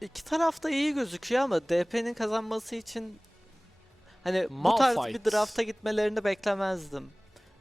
İki taraf da iyi gözüküyor ama DP'nin kazanması için hani bu tarz bir Malphite. drafta gitmelerini beklemezdim.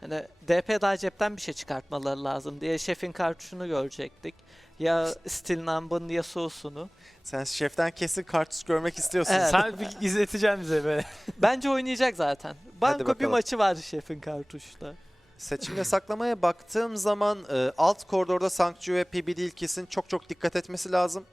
Hani DP daha cepten bir şey çıkartmaları lazım diye şefin kartuşunu görecektik. Ya Stilnamb'ın ya Sous'unu. Sen şeften kesin kartuş görmek istiyorsun. Evet. Sen bir izleteceğim bize böyle. Bence oynayacak zaten. Banko bir bakalım. maçı var şefin kartuşta. Seçim ve saklamaya baktığım zaman e, alt koridorda Sankcu ve PBD ilkesinin çok çok dikkat etmesi lazım.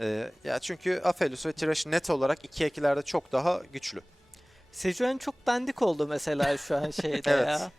E, ya çünkü Aphelios ve Thresh net olarak iki ekilerde çok daha güçlü. Sejuani çok dandik oldu mesela şu an şeyde Evet. ya.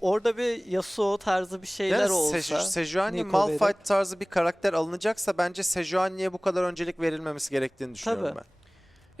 Orada bir Yasuo tarzı bir şeyler Yani olsa. Sej- Sejuani Malphite Bey'de. tarzı bir karakter alınacaksa bence Sejuani'ye bu kadar öncelik verilmemesi gerektiğini düşünüyorum Tabii. ben.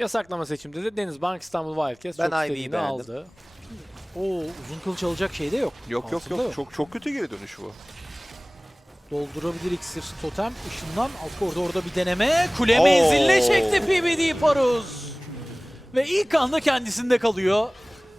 Yasaklama seçimde de Denizbank İstanbul Wildcats Ben çok istediğini aldı. Oo uzun kılıç alacak şey de yok. Yok yok Altında yok. Çok çok kötü geri dönüş bu. Doldurabilir iksir totem ışından alt koridorda bir deneme. Kule Oo. menziline çekti PBD Paruz. Ve ilk anda kendisinde kalıyor.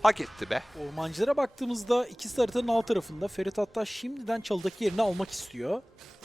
Hak etti be. Ormancılara baktığımızda ikisi haritanın alt tarafında. Ferit hatta şimdiden çalıdaki yerini almak istiyor.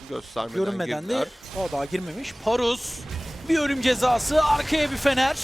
Göstermeden Görünmeden girdiler. de Aa, daha girmemiş. Paruz bir ölüm cezası arkaya bir fener.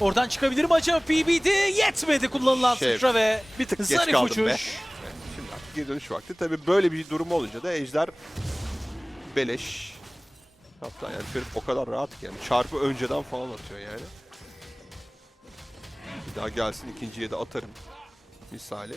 Oradan çıkabilir mi acaba PBD? Yetmedi kullanılan Şef, sıçra ve Bir tık geç zarif kaldım uçuş. be. Evet, Şimdi artık geri dönüş vakti. Tabii böyle bir durum olunca da Ejder beleş. Hatta yani Ferit o kadar rahat ki yani. Çarpı önceden falan atıyor yani. Bir daha gelsin ikinciye de atarım. Misali.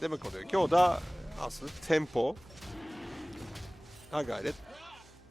Demek oluyor ki o da aslında tempo. Ha gayret.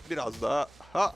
Biraz daha ha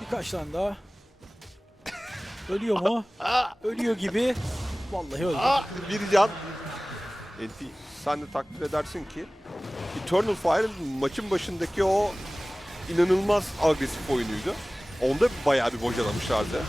Birkaç tane daha. Ölüyor mu? Ölüyor gibi. Vallahi öldü. Aa, bir can. Enti, sen de takdir edersin ki Eternal Fire maçın başındaki o inanılmaz agresif oyunuydu. Onda bayağı bir bocalamışlardı.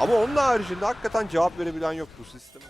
Ama onun haricinde hakikaten cevap verebilen yok bu sistem.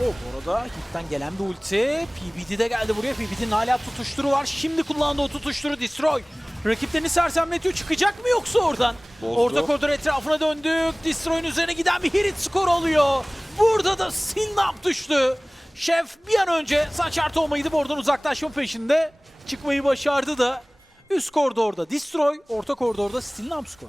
O bu arada Hit'ten gelen bir ulti. PBD de geldi buraya. PBD'nin hala tutuşturu var. Şimdi kullandı o tutuşturu Destroy. Rakiplerini sersemletiyor. Çıkacak mı yoksa oradan? Bozdu. Orta koridor etrafına döndük. Destroy'un üzerine giden bir hit skor alıyor. Burada da Silnap düştü. Şef bir an önce Saçart olmaydı. Oradan uzaklaşma peşinde. Çıkmayı başardı da. Üst koridorda Destroy, orta koridorda Silnap skor.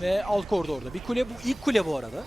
Ve alt koridorda bir kule. Bu ilk kule bu arada.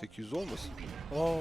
800 olmasın. Oo.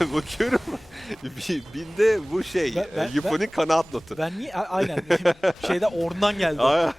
Bakıyorum. Binde bu şey, Ben- ben- e, Yuppie'nin kanaat notu. Ben niye a- aynen şeyde oradan geldi. Ay,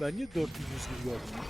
Ben niye 400 gibi gördüm? ya?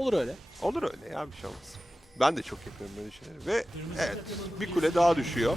Olur öyle. Olur öyle ya bir şey olmaz. Ben de çok yapıyorum böyle şeyleri. Ve evet bir kule daha düşüyor.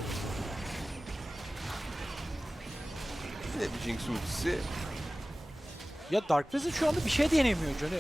Yine bir Jinx ultisi. Ya Dark Passage şu anda bir şey denemiyor Johnny.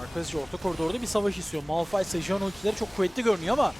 Dark Passage orta koridorda bir savaş istiyor. Malphite, Sejuani ultileri çok kuvvetli görünüyor ama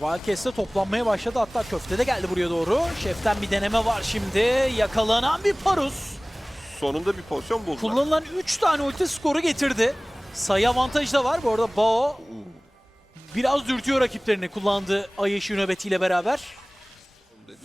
Wildcats'te toplanmaya başladı. Hatta köfte de geldi buraya doğru. Şeften bir deneme var şimdi. Yakalanan bir Parus. Sonunda bir pozisyon buldular. Kullanılan 3 tane ulti skoru getirdi. Sayı avantajı da var. Bu arada Bao biraz dürtüyor rakiplerini kullandığı ay ışığı nöbetiyle beraber.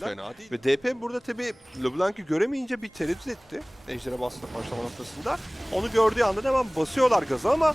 Fena değil. Ve DP burada tabi LeBlanc'ı göremeyince bir tereddüt etti. Ejder'e bastı başlama noktasında. Onu gördüğü anda hemen basıyorlar gaza ama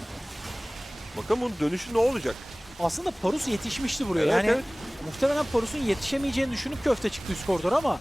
Bakalım bunun dönüşü ne olacak? Aslında Parus yetişmişti buraya. Evet, yani evet. muhtemelen Parus'un yetişemeyeceğini düşünüp köfte çıktı üst koridora ama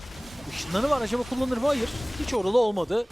ışınları var acaba kullanır mı? Hayır. Hiç oralı olmadı.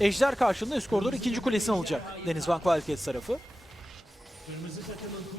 Ejder karşılığında üst koridor ikinci kulesini alacak Denizbank Wildcats tarafı.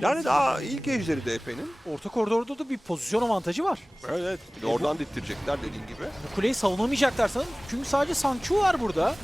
Yani daha ilk Ejder'i DP'nin. Orta koridorda da bir pozisyon avantajı var. Evet evet. Bir de oradan dittirecekler dediğin gibi. Bu kuleyi savunamayacaklar sanırım. Çünkü sadece Sanchu var burada.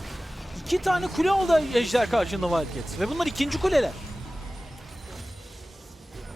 İki tane kule aldı Ejder karşılığında Wildcats. Ve bunlar ikinci kuleler.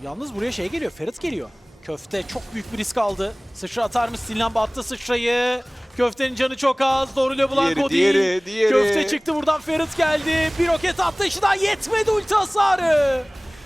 Yalnız buraya şey geliyor, Ferit geliyor. Köfte çok büyük bir risk aldı. Sıçra atar mı? Sinan battı sıçrayı. Köftenin canı çok az. Doğru LeBlanc Diğeri, değil. diğeri, diğeri. Köfte çıktı buradan Ferit geldi. Bir roket attı işi daha yetmedi ulti hasarı.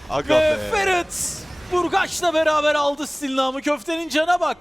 Aga Ve be. Ferit Burgaç'la beraber aldı Stilnam'ı. Köftenin cana bak.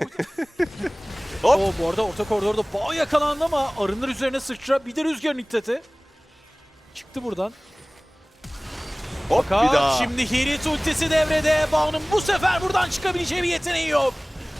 Hop. Oo, bu arada orta koridorda bağ yakalandı ama arınır üzerine sıçra. Bir de rüzgarın iddeti. Çıktı buradan. Hop bir Fakat daha. Şimdi Hirit ultisi devrede. Bağ'ın bu sefer buradan çıkabileceği bir yeteneği yok.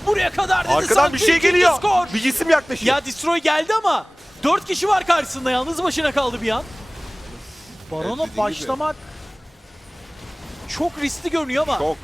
Buraya kadar dedi Arkadan sanki bir şey ikinci geliyor. Skor. Bir cisim yaklaşıyor. Ya Destroy geldi ama 4 kişi var karşısında. Yalnız başına kaldı bir an. Evet, Baron'a dediğin gibi. başlamak çok riskli görünüyor ama Çok.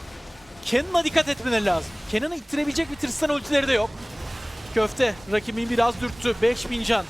Cannon'a dikkat etmeleri lazım. Cannon'ı ittirebilecek bir Tristan ultileri de yok. Köfte rakibini biraz dürttü. 5000 can.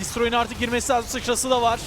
Destroy'un artık girmesi lazım. Sıçrası da var.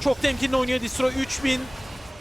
Çok temkinli oynuyor Destroy. 3000.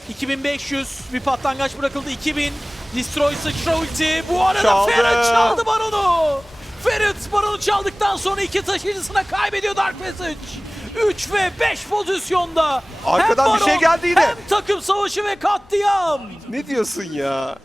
2500. Bir patlangaç bırakıldı. 2000. Destroy sıçra ulti. Bu arada Çaldı. Ferit çaldı Baron'u. Ferit Baron'u çaldıktan sonra iki taşıyıcısına kaybediyor Dark Passage. 3 ve 5 pozisyonda. Arkadan Hem bir şey Baron, geldi yine. Hem takım savaşı ve katliam. Ne diyorsun ya?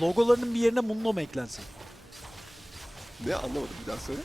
Logolarının bir yerine Mundo mu eklensin? Ne anlamadım bir daha söyle.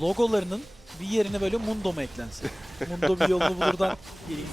Logolarının bir yerine böyle Mundo mu eklensin? Mundo bir yolunu bulurdan geleyim.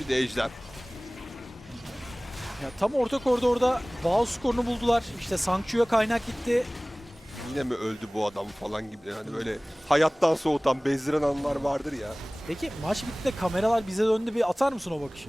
Bir de ejder. Ya tam orta koridorda Bao skorunu buldular. İşte Sankçu'ya kaynak gitti. Yine mi öldü bu adam falan gibi. Yani böyle hayattan soğutan, bezdiren anlar vardır ya. Peki maç bitti de kameralar bize döndü bir atar mısın o bakışı?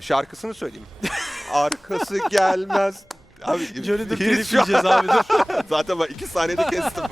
Şarkısını söyleyeyim. Arkası gelmez. Abi Johnny'dir Hirit telif yiyeceğiz abi dur. Zaten ben iki saniyede kestim.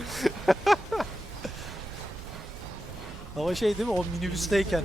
Ama şey değil mi o minibüsteyken.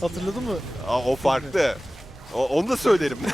Hatırladın mı? Aa, o farklı. O, onu da söylerim.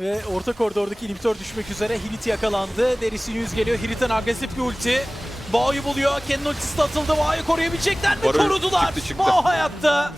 Ve orta koridordaki inhibitor düşmek üzere. Hirit yakalandı. Derisi yüz geliyor. Hirit'ten agresif bir ulti. Bao'yu buluyor. Kendi ultisi de atıldı. Bao'yu koruyabilecekler mi? Korudular. çıktı, çıktı. Bao hayatta.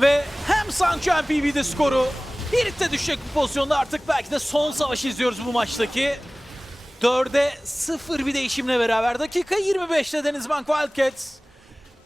Ve hem Sancho hem PB'de skoru. Hirit de düşecek bu pozisyonda. Artık belki de son savaşı izliyoruz bu maçtaki. 4'e 0 bir değişimle beraber. Dakika 25'te Denizbank Wildcats.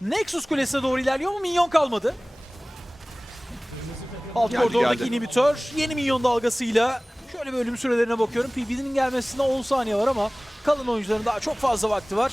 Nexus Kulesi'ne doğru ilerliyor ama minyon kalmadı. Alt koridordaki inhibitör yeni minyon dalgasıyla şöyle bir ölüm sürelerine bakıyorum. PB'nin gelmesine 10 saniye var ama kalan oyuncuların daha çok fazla vakti var.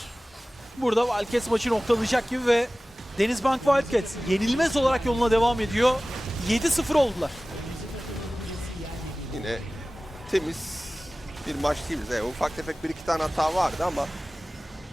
Burada Wildcats maçı noktalayacak gibi ve Denizbank Wildcats yenilmez olarak yoluna devam ediyor. 7-0 oldular. Yine temiz bir maç değiliz. Evet, ufak tefek bir iki tane hata vardı ama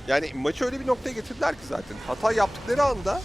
yani maçı öyle bir noktaya getirdiler ki zaten. Hata yaptıkları anda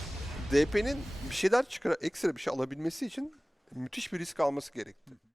DP'nin bir şeyler çıkar, ekstra bir şey alabilmesi için müthiş bir risk alması gerekti.